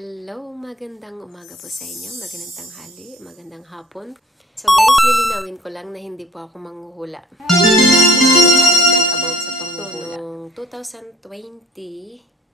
Hello, magandang umaga po sa inyo, magandang tanghali, magandang hapon. So guys, lilinawin ko lang na hindi po ako manghuhula. Alaman about sa panghuhula. Noong 2020,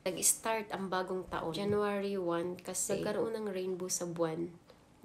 nag-start ang bagong taon. January 1 kasi nagkaroon ng rainbow sa buwan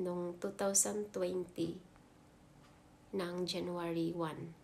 noong 2020 ng January 1.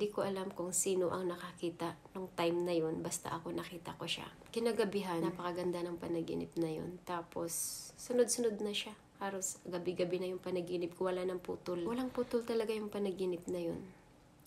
Hindi ko alam kung sino ang nakakita nung time na yun, basta ako nakita ko siya. Kinagabihan, napakaganda ng panaginip na yun. Tapos, sunod-sunod na siya. Haros gabi-gabi na yung panaginip ko, wala nang putol. Walang putol talaga yung panaginip na yun.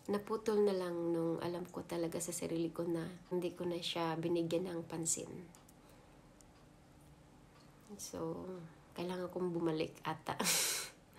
Naputol na lang nung alam ko talaga sa sarili ko na hindi ko na siya binigyan ng pansin. So, kailangan kong bumalik ata.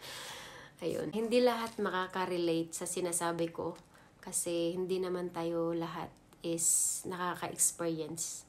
Ayun. Hindi lahat makaka-relate sa sinasabi ko kasi hindi naman tayo lahat is nakaka-experience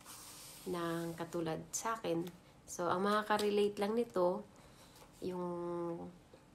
ng katulad sa akin. So, ang makaka-relate lang nito, yung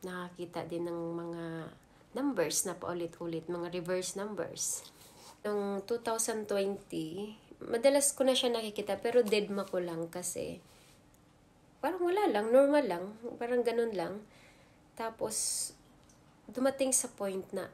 nakakita din ng mga numbers na paulit-ulit, mga reverse numbers. Noong 2020, madalas ko na siya nakikita pero deadma ko lang kasi parang wala lang, normal lang, parang ganun lang. Tapos, dumating sa point na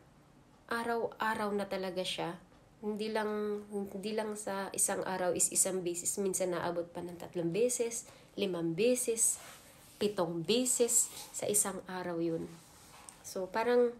araw-araw na talaga siya. Hindi lang, hindi lang sa isang araw is isang beses. Minsan naabot pa ng tatlong beses, limang beses, pitong beses sa isang araw yun. So, parang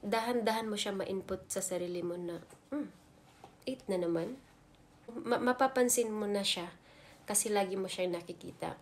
dahan-dahan mo siya ma-input sa sarili mo na, hmm, eight na naman. Ma- mapapansin mo na siya kasi lagi mo siya nakikita.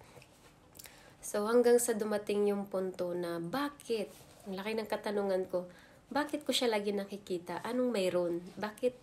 So, hanggang sa dumating yung punto na, bakit? Ang laki ng katanungan ko, bakit ko siya lagi nakikita? Anong mayroon? Bakit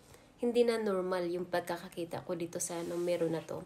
hindi na normal yung pagkakakita ko dito sa anong meron na to?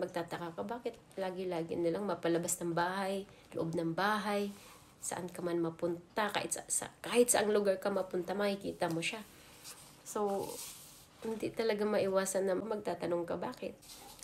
Magtataka ka, bakit lagi-lagi nilang mapalabas ng bahay, loob ng bahay, saan ka man mapunta, kahit sa, sa kahit saang lugar ka mapunta, makikita mo siya. So, hindi talaga maiwasan na magtatanong ka bakit.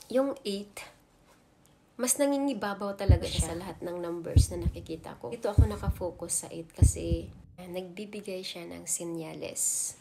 Yung 8, mas nangingibabaw talaga siya sa lahat ng numbers na nakikita ko. Dito ako nakafocus sa 8 kasi nagbibigay siya ng sinyales,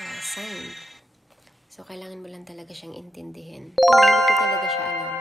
uh, sign. So, kailangan mo lang talaga siyang intindihin. Kung hindi ko talaga siya alam,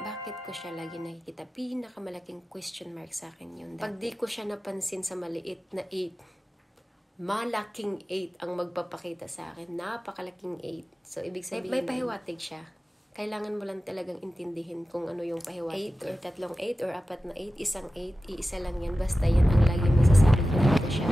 bakit ko siya lagi nakikita? Pinakamalaking question mark sa akin yun. Pag di ko siya napansin sa maliit na 8, malaking 8 ang magpapakita sa akin. Napakalaking 8. So, ibig sabihin, may, may pahiwatig siya. Kailangan mo lang talagang intindihin kung ano yung pahiwatig. 8 or tatlong 8 or apat na 8, isang 8, iisa lang yan. Basta yan ang lagi mo sasabi ko siya.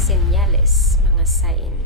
Senyales, mga sign.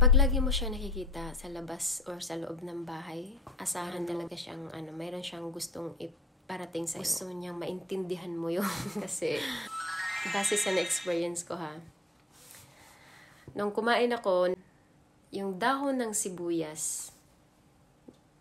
Pag lagi mo siya nakikita sa labas or sa loob ng bahay, asahan talaga siyang, ano, mayroon siyang gustong iparating sa Gusto niyang maintindihan mo yun. Kasi, base sa na-experience ko ha. Nung kumain ako, yung dahon ng sibuyas,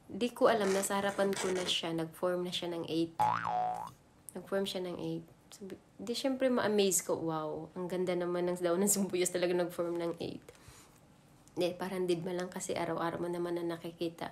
di ko alam, nasa harapan ko na siya, nag-form na siya ng 8. Nag-form siya ng 8. Sabi, di syempre ma-amaze ko, wow, ang ganda naman ng daw ng sibuyas talaga nag-form ng 8. Di, parang didma lang kasi araw-araw mo naman na nakikita.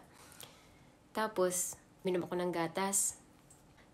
Tapos, minom ako ng gatas.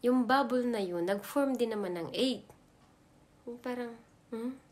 Yung bubble na yun, nag-form din naman ng 8. Parang, hmm?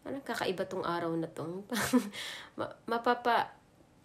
Parang kakaiba tong araw na to. mapapa,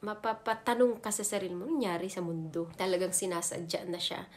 mapapatanong ka sa sarili mo, nangyari sa mundo. Talagang sinasadya na siya.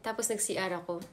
Tapos nag-CR ako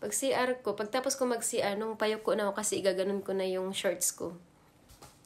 pag CR ko, pagtapos ko mag-CR, nung payok ko na ako kasi igaganon ko na yung shorts ko.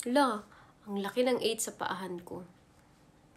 La, ang laki ng 8 sa paahan ko.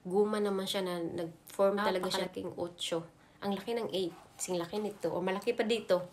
Guma naman siya na nag-form ah, talaga siya ng 8. Ang laki ng 8. Sing laki nito. O malaki pa dito.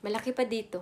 Malaki pa dito.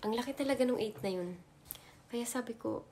Ang laki talaga ng 8 na yun. Kaya sabi ko,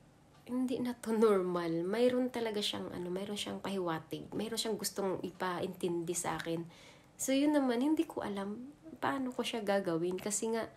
hindi na to normal. Mayroon talaga siyang, ano, mayroon siyang pahiwatig. Mayroon siyang gustong ipaintindi sa akin. So, yun naman, hindi ko alam paano ko siya gagawin. Kasi nga,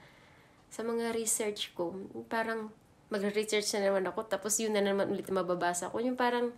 sa mga research ko, parang magre-research na naman ako, tapos yun na naman ulit mababasa ko. Yung parang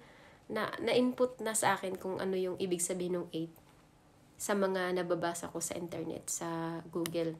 na, na-input na sa akin kung ano yung ibig sabihin ng 8 sa mga nababasa ko sa internet, sa Google.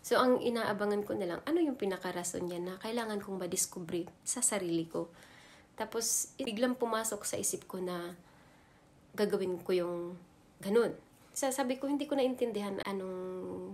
So, ang inaabangan ko na lang, ano yung pinakarason niya na kailangan kong madiscover sa sarili ko. Tapos, biglang pumasok sa isip ko na gagawin ko yung ganun sabi ko, hindi ko naintindihan anong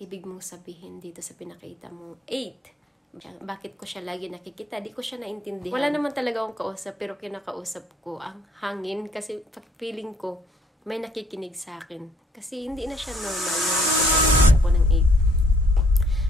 ibig mong sabihin dito sa pinakita mo. Eight. Bakit ko siya lagi nakikita? Di ko siya naintindihan. Wala naman talaga akong kausap, pero kinakausap ko ang hangin kasi feeling ko may nakikinig sa akin. Kasi hindi na siya normal yung pagkakita ko ng 8.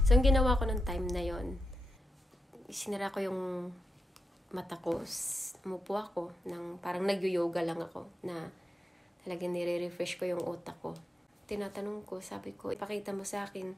So, ang ginawa ko ng time na yon sinira ko yung mata ko. Umupo ako. Ng, parang nag-yoga lang ako na talagang nire-refresh ko yung utak ko. Tinatanong ko, sabi ko, ipakita mo sa akin,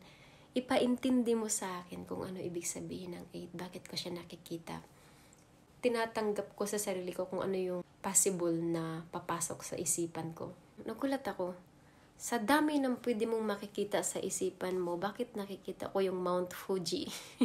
ipaintindi mo sa akin kung ano ibig sabihin ng 8. Bakit ko siya nakikita? Tinatanggap ko sa sarili ko kung ano yung possible na papasok sa isipan ko. Nagulat ako. Sa dami ng pwede mong makikita sa isipan mo, bakit nakikita ko yung Mount Fuji?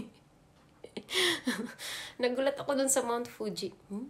Nagulat ako dun sa Mount Fuji. Hmm?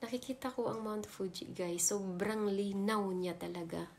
Nakikita ko ang Mount Fuji, guys. Sobrang linaw niya talaga.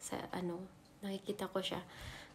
Sa ano, nakikita ko siya.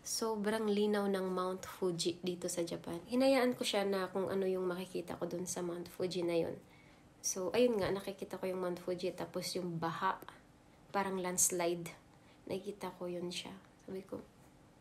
Sobrang linaw ng Mount Fuji dito sa Japan. Hinayaan ko siya na kung ano yung makikita ko dun sa Mount Fuji na yun. So, ayun nga, nakikita ko yung Mount Fuji. Tapos yung baha, parang landslide. Nakikita ko yun siya. Sabi ko,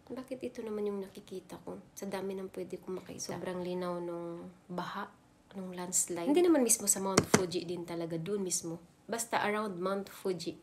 bakit ito naman yung nakikita ko? Sa dami ng pwede ko makita. Sobrang linaw nung baha, nung landslide. Hindi naman mismo sa Mount Fuji din talaga, doon mismo. Basta around Mount Fuji,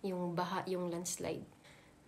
yung baha, yung landslide.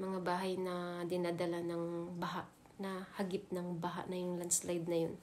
Mga bahay na dinadala ng baha, na hagip ng baha na yung landslide na yun.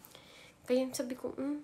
Kaya sabi ko, hmm,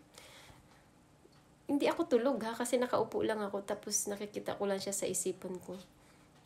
hindi ako tulog ha, kasi nakaupo lang ako, tapos nakikita ko lang siya sa isipan ko.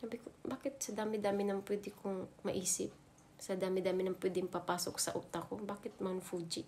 Sabi ko, bakit sa dami-dami ng pwede kong maisip? Sa dami-dami ng pwedeng papasok sa utak ko, bakit Mount Fuji?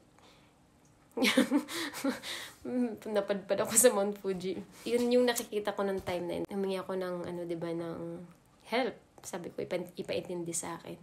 Napadpad ako sa Mount Fuji. Yun yung nakikita ko ng time na yun. Humingi ako ng, ano, ba, ng help. Sabi ko, ipa, ipaintindi sa akin.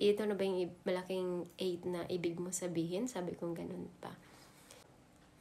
Ito na ba yung malaking aid na ibig mo sabihin? Sabi ko, ganun pa.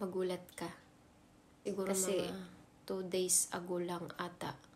Magulat ka. Siguro Kasi, mga two days ago lang ata,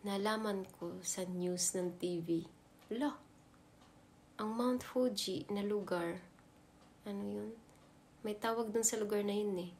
nalaman ko sa news ng TV, lo, ang Mount Fuji na lugar, ano yun? May tawag dun sa lugar na yun eh.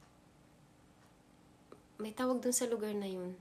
May tawag dun sa lugar na yun.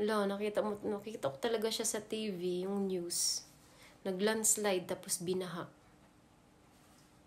Lo, nakita mo, nakita ko talaga siya sa TV, yung news. Nag-landslide tapos binaha.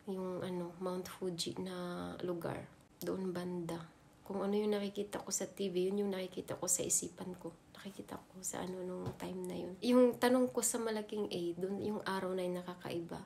Yung ano, Mount Fuji na lugar. Doon banda. Kung ano yung nakikita ko sa TV, yun yung nakikita ko sa isipan ko. Nakikita ko sa ano nung time na yun. Yung tanong ko sa malaking A, dun yung araw na yung nakakaiba.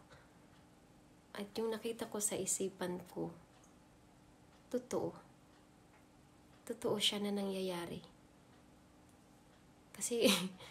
At yung nakita ko sa isipan ko, totoo. Totoo siya na nangyayari. Kasi,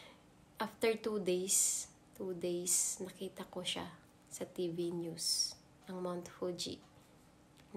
after two days, two days, nakita ko siya sa TV news ng Mount Fuji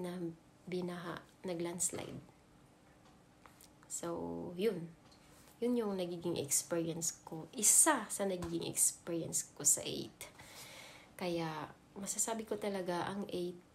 na binaha, nag-landslide. So, yun. Yun yung nagiging experience ko. Isa sa nagiging experience ko sa 8. Kaya, masasabi ko talaga ang 8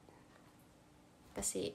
kasi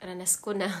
ranas ko na.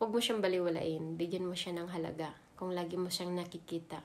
Huwag mo siyang baliwalain. Bigyan mo siya ng halaga. Kung lagi mo siyang nakikita.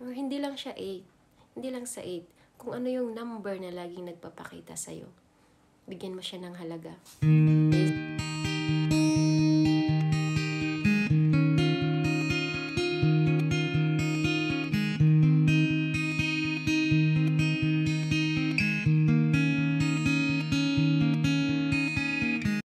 Or hindi lang siya 8. Hindi lang sa 8. Kung ano yung number na laging nagpapakita sa'yo. Bigyan mo siya ng halaga.